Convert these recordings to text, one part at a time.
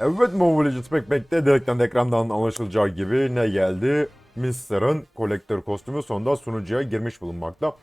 Evet Mobile Legends Backpack'te direkten de ekrandan anlaşılacağı gibi ne geldi? Mister'ın kolektör kostümü sonunda sunucuya girmiş bulunmakta.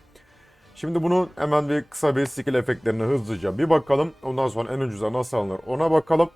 Şimdi bunu hemen bir kısa bir skill efektlerine hızlıca bir bakalım. Ondan sonra en ucuza nasıl alınır ona bakalım.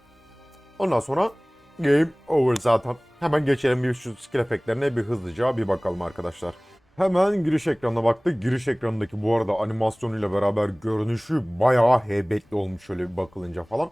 Ondan sonra game over zaten. Hemen geçelim bir şu skill efektlerine bir hızlıca bir bakalım arkadaşlar. Hemen giriş ekranına baktık. Giriş ekranındaki bu arada animasyonuyla beraber görünüşü bayağı heybetli olmuş şöyle bir bakılınca falan.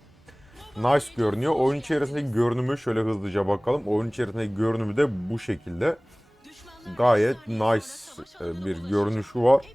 Nice görünüyor. Oyun içerisindeki görünümü şöyle hızlıca bakalım. Oyun içerisindeki görünümü de bu şekilde. Gayet nice e, bir görünüşü var.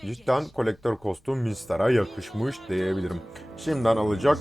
Cidden kolektör kostüm Minster'a yakışmış diyebilirim. Şimdiden alacak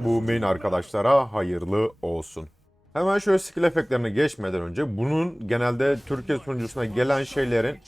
bu main arkadaşlara hayırlı olsun. Hemen şöyle skill efektlerine geçmeden önce bunun genelde Türkiye sunucusuna gelen şeylerin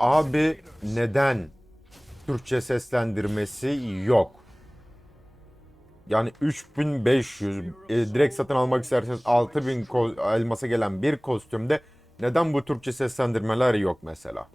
abi neden Türkçe seslendirmesi yok. Yani 3500 e, direkt satın almak isterseniz 6000 ko- elmasa gelen bir kostümde neden bu Türkçe seslendirmeler yok mesela?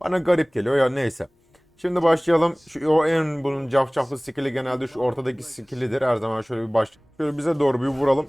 Bana garip geliyor ya neyse. Şimdi başlayalım. Şu o en bunun cafcaflı skill'i genelde şu ortadaki skill'idir. Her zaman şöyle bir baş şöyle bize doğru bir vuralım.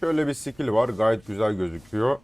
Şöyle bir skill var. Gayet güzel gözüküyor.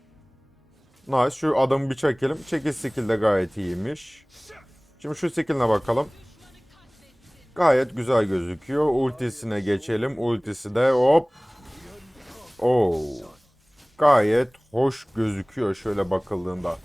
Nice. Şu adamı bir çekelim. Çekiş skill de gayet iyiymiş. Şimdi şu skill'ine bakalım. Gayet güzel gözüküyor. Ultisine geçelim. Ultisi de hop. Oo. Gayet hoş gözüküyor şöyle bakıldığında.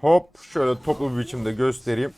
Hop şöyle toplu bir biçimde göstereyim.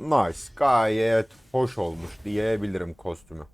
Nice. Gayet hoş olmuş diyebilirim kostümü.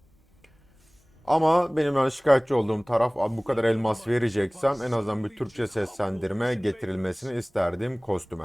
Ama benim yani şikayetçi olduğum taraf bu kadar elmas vereceksem en azından bir Türkçe seslendirme getirilmesini isterdim kostüme.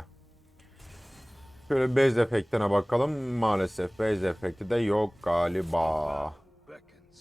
Şöyle base efektine bakalım. Maalesef base efekti de yok galiba.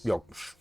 Yokmuş.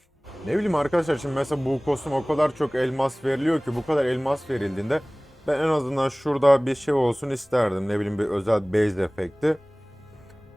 Ne bileyim arkadaşlar şimdi mesela bu kostüm o kadar çok elmas veriliyor ki bu kadar elmas verildiğinde ben en azından şurada bir şey olsun isterdim. Ne bileyim bir özel base efekti.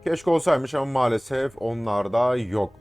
Keşke olsaymış ama maalesef onlarda yok.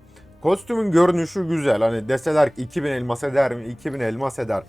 Kostümün görünüşü güzel. Hani deseler ki 2000 elmas eder mi? 2000 elmas eder.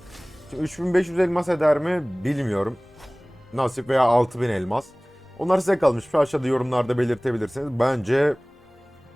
Şimdi 3500 elmas eder mi? Bilmiyorum. Nasip veya 6000 elmas. Onlar size kalmış. Şu aşağıda yorumlarda belirtebilirsiniz. Bence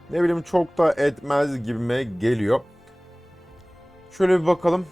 ne bileyim çok da etmez gibime geliyor. Şöyle bir bakalım.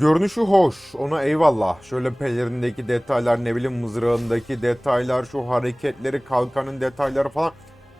Görünüşü hoş. Ona eyvallah. Şöyle pelerindeki detaylar, ne bileyim mızrağındaki detaylar, şu hareketleri, kalkanın detayları falan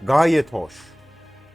gayet hoş.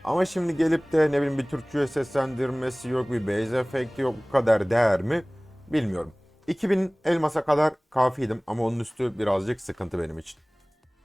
Ama şimdi gelip de ne bileyim bir Türkçe seslendirmesi yok, bir base efekti yok, bu kadar değer mi? Bilmiyorum. 2000 elmasa kadar kafiydim ama onun üstü birazcık sıkıntı benim için.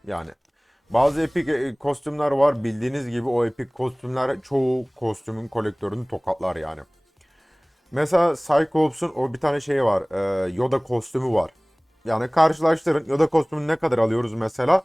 Yani bazı epik e, kostümler var. Bildiğiniz gibi o epik kostümler çoğu kostümün kolektörünü tokatlar yani. Mesela Cyclops'un o bir tane şeyi var. e, Yoda kostümü var. Yani karşılaştırın. Yoda kostümünü ne kadar alıyoruz mesela?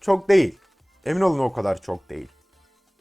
Çok değil. Emin olun o kadar çok değil.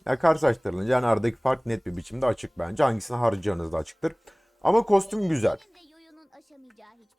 Yani karşılaştırılınca yani aradaki fark net bir biçimde açık bence. Hangisini harcayacağınız da açıktır. Ama kostüm güzel.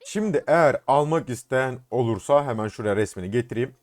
Şimdi eğer almak isteyen olursa hemen şuraya resmini getireyim.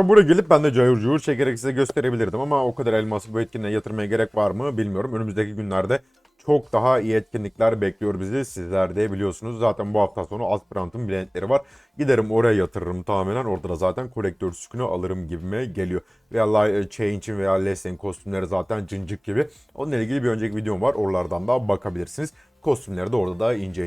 Ya buraya gelip ben de cayır cayır çekerek size gösterebilirdim ama o kadar elması bu etkinliğe yatırmaya gerek var mı bilmiyorum. Önümüzdeki günlerde çok daha iyi etkinlikler bekliyor bizi. Sizler de biliyorsunuz zaten bu hafta sonu Aspirant'ın biletleri var. Giderim oraya yatırırım tamamen. Orada da zaten kolektör sükünü alırım gibime geliyor. Veya Li- Change'in veya Leslie'nin kostümleri zaten cıncık gibi. Onunla ilgili bir önceki videom var. Oralardan da bakabilirsiniz. Kostümleri de orada da ince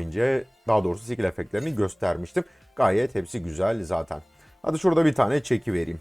ince daha doğrusu skill efektlerini göstermiştim. Gayet hepsi güzel zaten. Hadi şurada bir tane çeki vereyim.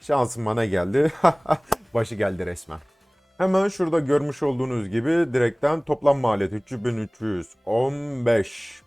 Şansım bana geldi. Başı geldi resmen. Hemen şurada görmüş olduğunuz gibi direkten toplam maliyet 3315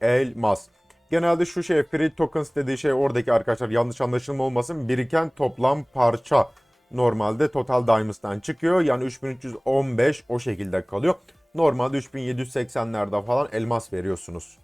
elmas. Genelde şu şey free tokens dediği şey oradaki arkadaşlar yanlış anlaşılma olmasın biriken toplam parça normalde total diamonds'tan çıkıyor. Yani 3315 o şekilde kalıyor. Normalde 3780'lerde falan elmas veriyorsunuz.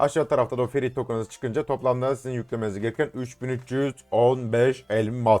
Aşağı tarafta da o free token'ınız çıkınca toplamda sizin yüklemeniz gereken 3315 elmas.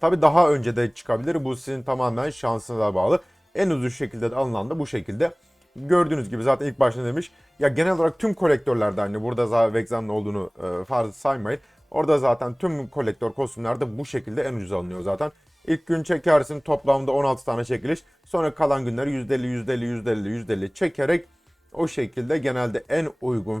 Tabi daha önce de çıkabilir. Bu sizin tamamen şansınıza bağlı. En ucuz şekilde de alınan da bu şekilde. Gördüğünüz gibi zaten ilk başta demiş. Ya genel olarak tüm kolektörlerde hani burada zaten olduğunu e, farz saymayın. Orada zaten tüm kolektör kostümlerde bu şekilde en ucuz alınıyor zaten. İlk gün çekersin toplamda 16 tane çekiliş. Sonra kalan günleri %50, %50, %50, %50 çekerek o şekilde genelde en uygun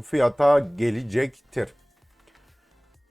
fiyata gelecektir.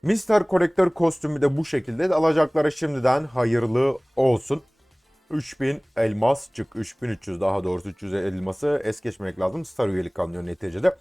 Mister Kolektör kostümü de bu şekilde de alacaklara şimdiden hayırlı olsun. 3000 elmas çık 3300 daha doğrusu 300 elması es geçmek lazım. Star üyelik kalmıyor neticede.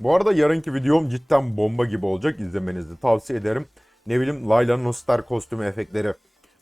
Bu arada yarınki videom cidden bomba gibi olacak. İzlemenizi tavsiye ederim. Ne bileyim Layla'nın o Star kostümü efektleri,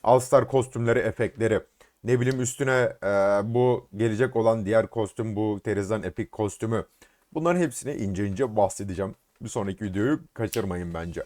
All Star kostümleri efektleri, ne bileyim üstüne e, bu gelecek olan diğer kostüm bu Terizan Epic kostümü. Bunların hepsini ince ince bahsedeceğim. Bir sonraki videoyu kaçırmayın bence.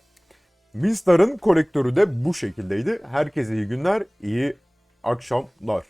Minstar'ın kolektörü de bu şekildeydi. Herkese iyi günler, iyi akşamlar.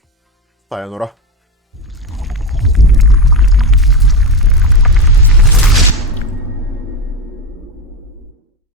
Sayonara.